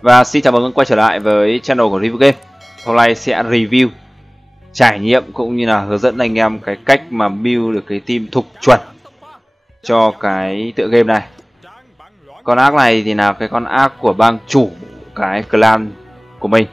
Và xin chào mừng quay trở lại với channel của Review Game. Hôm nay sẽ review trải nghiệm cũng như là hướng dẫn anh em cái cách mà build được cái team thục chuẩn cho cái tựa game này. Con ác này thì là cái con ác của bang chủ cái clan của mình.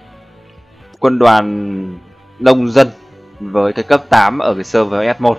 Quân đoàn nông dân với cái cấp 8 ở cái server S1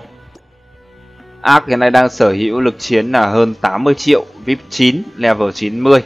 Ác hiện nay đang sở hữu lực chiến là hơn 80 triệu VIP 9 level 90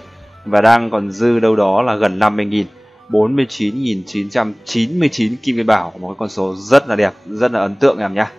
và đang còn dư đâu đó là gần 50.000 49.999 kim nguyên bảo. Một cái con số rất là đẹp rất là ấn tượng em nhá.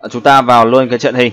À, chúng ta vào luôn cái trận hình.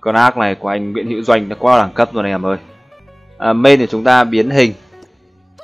Con ác này của anh Nguyễn Hữu Doanh đã quá đẳng cấp rồi này em ơi. À, main thì chúng ta biến hình.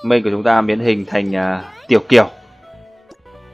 Main của chúng ta biến hình thành uh, tiểu kiều.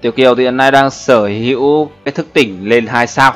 Tiểu kiều thì hiện nay đang sở hữu cái thức tỉnh lên 2 sao.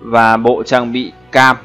Và bộ trang bị cam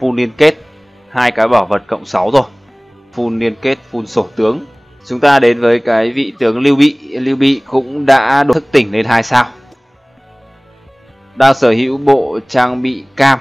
full liên kết hai cái bảo vật cộng 6 rồi. Full liên kết full sổ tướng. Chúng ta đến với cái vị tướng lưu bị. Lưu bị cũng đã đột thức tỉnh lên hai sao. Đang sở hữu bộ trang bị cam.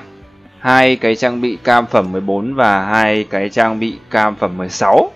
Hai cái trang bị cam phẩm 14 và hai cái trang bị cam phẩm 16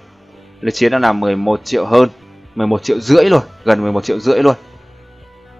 lực chiến đang là 11 triệu hơn 11 triệu rưỡi luôn gần 11 triệu rưỡi luôn.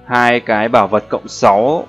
Hai cái bảo vật cộng 6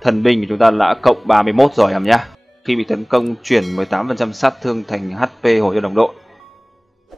thần binh của chúng ta đã cộng 31 rồi em nhá khi bị tấn công chuyển 18% sát thương thành HP hồi cho đồng đội.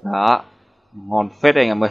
Đó, ngon phết anh em ơi.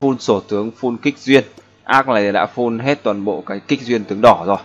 Full sổ tướng, full kích duyên. Ác này đã full hết toàn bộ cái kích duyên tướng đỏ rồi.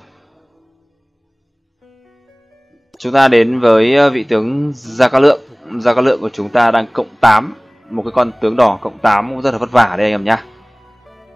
Chúng ta đến với ờ, vị tướng gia ca lượng. Gia ca lượng của chúng ta đang cộng 8 một cái con tướng đỏ cộng 8 cũng rất là vất vả đây anh em nhá.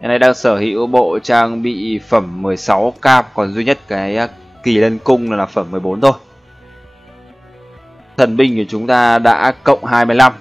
Hiện nay đang sở hữu bộ trang bị phẩm 16 cam, còn duy nhất cái ờ, kỳ lân cung là phẩm 14 thôi thần binh của chúng ta đã cộng 25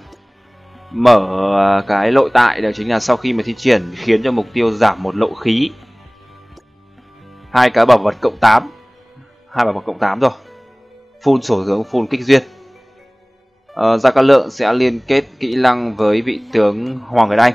mở à, cái nội tại đó chính là sau khi mà thi triển khiến cho mục tiêu giảm một lộ khí. Hai cái bảo vật cộng 8 hai bảo vật cộng 8 rồi. Full sổ tướng full kích duyên. À, Gia Cát Lượng sẽ liên kết kỹ năng với vị tướng Hoàng Nguyệt Anh.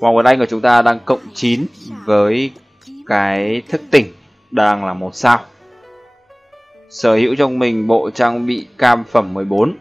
Hoàng Nguyệt Anh của chúng ta đang cộng 9 với cái thức tỉnh đang là một sao sở hữu trong mình bộ trang bị cam phẩm 14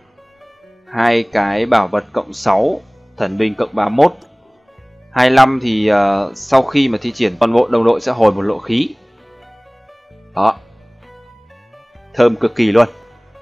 hai cái bảo vật cộng 6 thần binh cộng 31 25 thì uh, sau khi mà thi triển toàn bộ đồng đội sẽ hồi một lộ khí. Đó. Thơm cực kỳ luôn.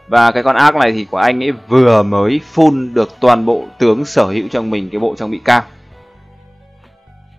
Và cái con ác này thì của anh ấy vừa mới full được toàn bộ tướng sở hữu trong mình cái bộ trang bị cam.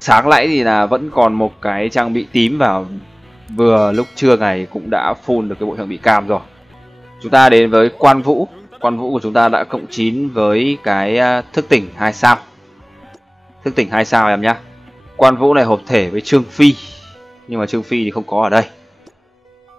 Sáng lãi thì là vẫn còn một cái trang bị tím vào vừa lúc trưa ngày cũng đã full được cái bộ trang bị cam rồi. Chúng ta đến với quan vũ. Quan vũ của chúng ta đã cộng 9 với cái à, thức tỉnh hai sao. Thức tỉnh hai sao em nhá. Quan vũ này hợp thể với trương phi, nhưng mà trương phi thì không có ở đây.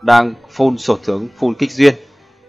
Đang full sổ tướng, full kích duyên.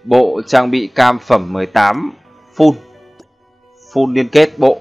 Bộ trang bị cam phẩm 18 full. Full liên kết bộ.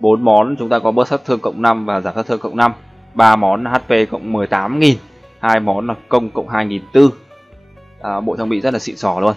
Bốn món, chúng ta có bớt sát thương cộng 5 và giảm sát thương cộng 5 ba món HP cộng 18.000 hai món là công cộng 2004 à, bộ trang bị rất là xịn sò luôn.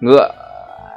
Ngựa.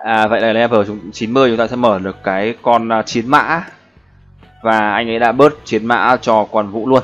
À, vậy là level 90 chúng ta sẽ mở được cái con uh, chiến mã. Và anh ấy đã bớt chiến mã cho con vũ luôn.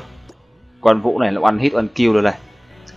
Con vũ này là ăn hit ăn kill rồi này.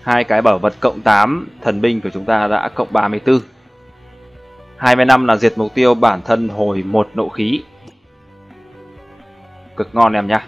Hai cái bảo vật cộng 8 thần binh của chúng ta đã cộng 34 25 là diệt mục tiêu bản thân hồi một nộ khí. Cực ngon em nhá.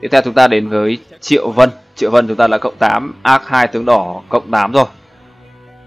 Tiếp theo chúng ta đến với Triệu Vân. Triệu Vân chúng ta là cộng 8 Ác 2 tướng đỏ cộng 8 rồi.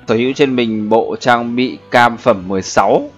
Sở hữu trên mình bộ trang bị cam phẩm 16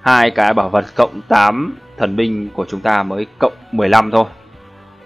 hai cái bảo vật cộng 8 Thần binh của chúng ta mới cộng 15 thôi.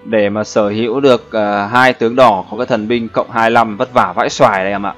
Để mà sở hữu được à, hai uh, tướng đỏ có cái thần binh cộng 25 vất vả vãi xoài đây em ạ.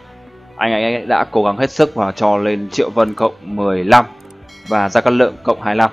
Anh ấy đã cố gắng hết sức và cho lên Triệu Vân cộng 15 Và ra Cát Lượng cộng 25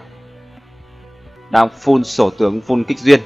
Đang full sổ tướng full kích duyên.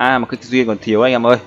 À mà kích duyên còn thiếu anh em ơi.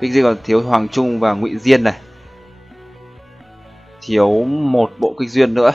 Kích duyên còn thiếu Hoàng Trung và Ngụy Diên này. Thiếu một bộ kích duyên nữa.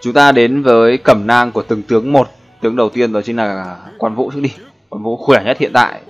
Chúng ta đến với cẩm nang của từng tướng một. Tướng đầu tiên đó chính là quan vũ trước đi. Quan vũ khỏe nhất hiện tại.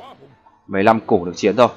15 củ được chiến rồi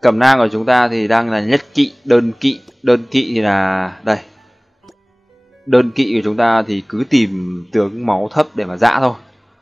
Cẩm nang của chúng ta thì đang là nhất kỵ, đơn kỵ. Đơn kỵ thì là đây. Đơn kỵ của chúng ta thì cứ tìm tướng máu thấp để mà dã thôi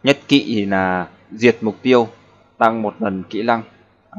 nhất kỵ thì là diệt mục tiêu tăng một lần kỹ năng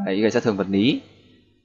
ấy gây sát thương vật lý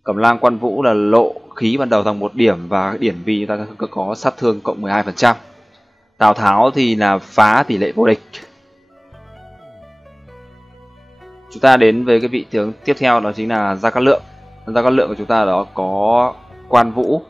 Cẩm lang quan vũ là lộ khí ban đầu tăng một điểm và điển vi chúng ta có sát thương cộng 12%. Tào Tháo thì là phá tỷ lệ vô địch. Chúng ta đến với cái vị tướng tiếp theo đó chính là Gia Cát Lượng. Gia Cát Lượng của chúng ta đó có Quan Vũ,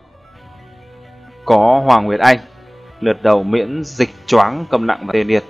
có Hoàng Nguyệt Anh, lượt đầu miễn dịch choáng, cầm nặng và tê liệt.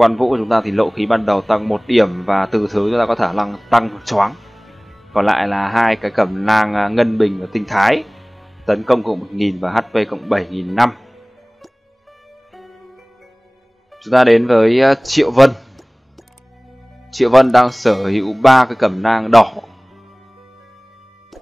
Quan Vũ của chúng ta thì lộ khí ban đầu tăng một điểm và từ thứ chúng ta có khả năng tăng choáng. Còn lại là hai cái cẩm nang à, ngân bình và tinh thái, tấn công cộng 1000 và HP cộng 7005. Chúng ta đến với à, Triệu Vân. Triệu Vân đang sở hữu ba cái cẩm nang đỏ.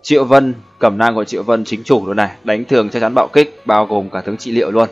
Triệu Vân, cẩm nang của Triệu Vân chính chủ rồi này, đánh thường chắc chắn bạo kích, bao gồm cả tướng trị liệu luôn.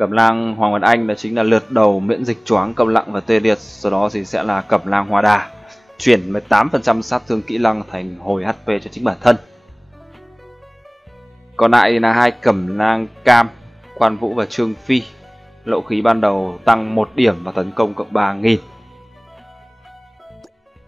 Cẩm lang Hoàng Văn Anh đó chính là lượt đầu miễn dịch choáng, cầm lặng và tê liệt, sau đó thì sẽ là cẩm lang Hoa Đà, chuyển 18% sát thương kỹ năng thành hồi HP cho chính bản thân. Còn lại là hai cẩm lang Cam, Quan Vũ và Trương Phi. Lộ khí ban đầu tăng một điểm và tấn công cộng 3000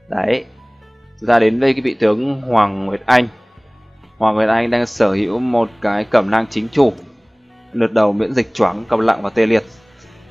đấy chúng ta đến với cái vị tướng Hoàng Nguyệt Anh Hoàng Nguyệt Anh đang sở hữu một cái cẩm Lang chính chủ lượt đầu miễn dịch choáng cầm lặng và tê liệt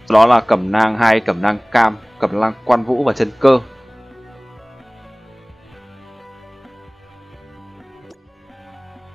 đó là cẩm nang hai cẩm nang cam cẩm nang quan vũ và chân cơ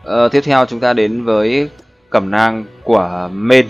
ờ, tiếp theo chúng ta đến với cẩm nang của men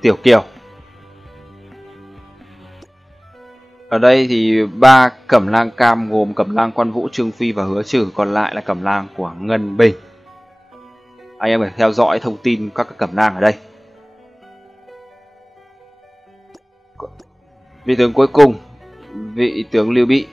tiểu kiều Ở đây thì ba cẩm lang cam gồm cẩm lang quan vũ trương phi và hứa trừ còn lại là cẩm lang của ngân bình. Anh em phải theo dõi thông tin các cẩm lang ở đây. Vị tướng cuối cùng, vị tướng Lưu Bị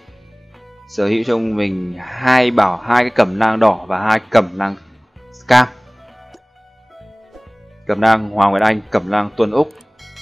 sở hữu trong mình hai bảo hai cái cẩm nang đỏ và hai cẩm nang cam. Cẩm nang Hoàng Nguyệt Anh, cẩm nang Tuân Úc,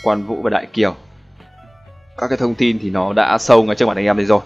Quan Vũ và Đại Kiều các cái thông tin thì nó đã sâu ngay trước mặt anh em đây rồi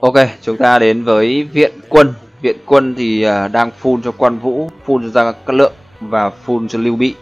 Ok, chúng ta đến với viện quân. Viện quân thì à, đang phun cho quan vũ, phun cho ra các Lượng và full cho Lưu Bị.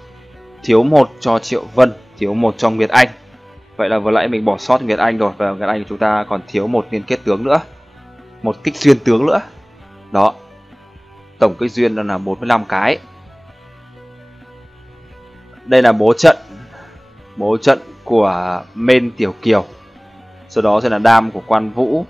Thiếu một cho Triệu Vân, thiếu một cho Nguyệt Anh. Vậy là vừa nãy mình bỏ sót Nguyệt Anh rồi và Nguyệt Anh của chúng ta còn thiếu một liên kết tướng nữa. Một kích duyên tướng nữa. Đó. Tổng kích duyên là 45 cái đây là bố trận bố trận của men tiểu kiều sau đó sẽ là đam của quan vũ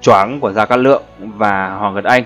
choáng của gia cát lượng và hoàng nguyệt anh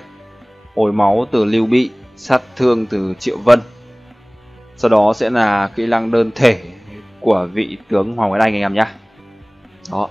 hồi máu từ lưu bị sát thương từ triệu vân. Sau đó sẽ là kỹ năng đơn thể của vị tướng hoàng Nguyễn anh anh em nhé. Đó.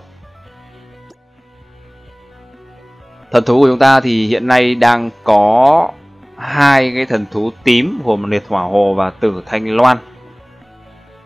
Thần thú của chúng ta thì hiện nay đang có hai cái thần thú tím gồm liệt hỏa hồ và tử thanh loan.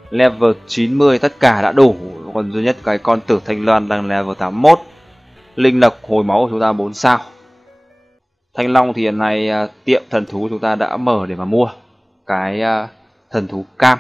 Level 90 tất cả đã đủ, còn duy nhất cái con tử thanh loan đang level 81 linh lực hồi máu của chúng ta 4 sao thanh long thì hiện nay à, tiệm thần thú chúng ta đã mở để mà mua cái à, thần thú cam.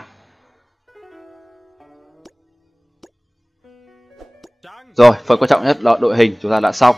Rồi phần quan trọng nhất là đội hình chúng ta đã xong.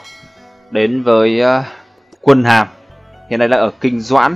Đến với uh, quân hàm. Hiện nay là ở kinh doãn.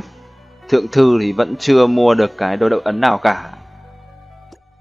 Thượng thư thì vẫn chưa mua được cái đôi đậu ấn nào cả.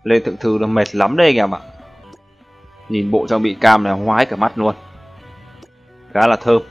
Lên thượng thư là mệt lắm đây anh em ạ. Nhìn bộ trang bị cam này hoái cả mắt luôn. Khá là thơm.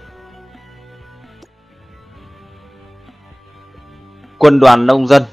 Quân đoàn nông dân.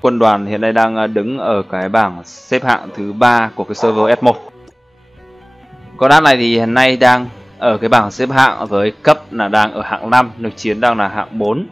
Quân đoàn hiện nay đang à, đứng ở cái bảng xếp hạng thứ ba của cái server S1 con đát này thì hiện nay đang ở cái bảng xếp hạng với cấp là đang ở hạng 5 lực chiến đang là hạng 4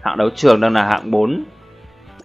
hạng đấu trường đang là hạng 4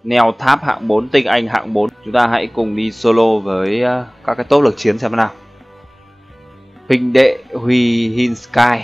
neo tháp hạng 4 tinh anh hạng 4 chúng ta hãy cùng đi solo với à, các cái top lực chiến xem nào. Hình đệ, huy, hin sky,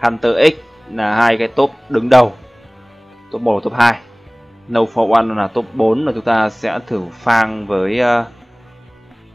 hunter x là hai cái top đứng đầu, top 1 và top 2 no for one là top 4 là chúng ta sẽ thử phang với uh,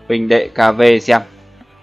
huynh đệ kv xem.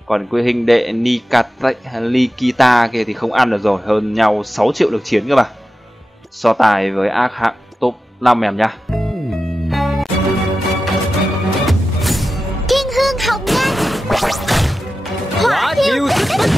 Còn quý huynh đệ nikata nikita kia thì không ăn được rồi hơn nhau 6 triệu lực chiến các bạn so tài với ác hạng top 5 em nhá. Yêu thích.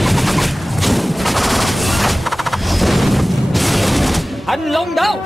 Hành long đao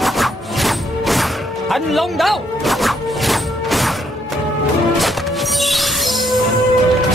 Hành long đao.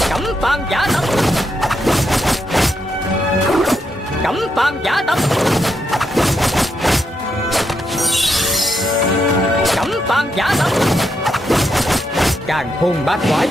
Cẩm phàm giả tâm. Cẩm phàm giả tâm. Cẩm phàm giả tâm. Càng khôn bát quái.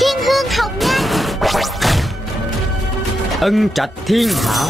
Thiên hương hồng nhan ân trạch thiên hạ.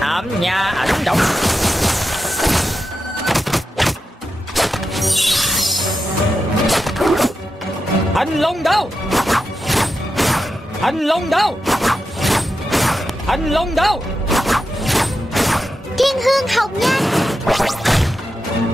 Thảm nhà ảnh động hành long đao hành long đao hành long đao Thiên hương hồng nhan.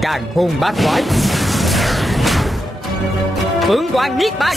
Càng khôn bát quái. Phượng hoàng niết bàn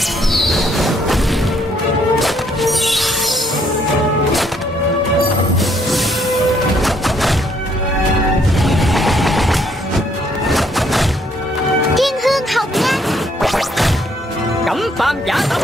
cẩm phàm giả tâm.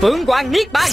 Phượng hoàng niết bàn.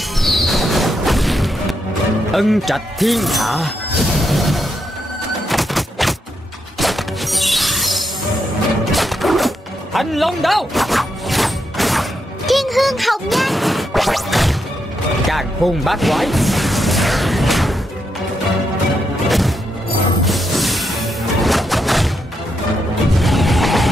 Ân trạch thiên hạ. Hành long đao. Thiên hương hồng nhan. Càng khôn bát quái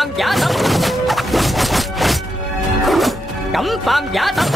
phàm giả tâm. Cẩm phàm giả tâm.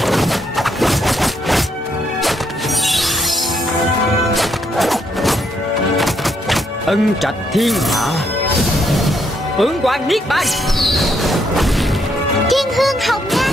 Ân trạch thiên hạ. Phượng Hoàng Niết Bàn. Thiên hương hồng nhan.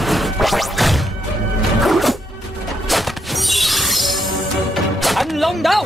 Thành Long Đao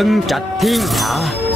Ân Trạch Thiên Hạ.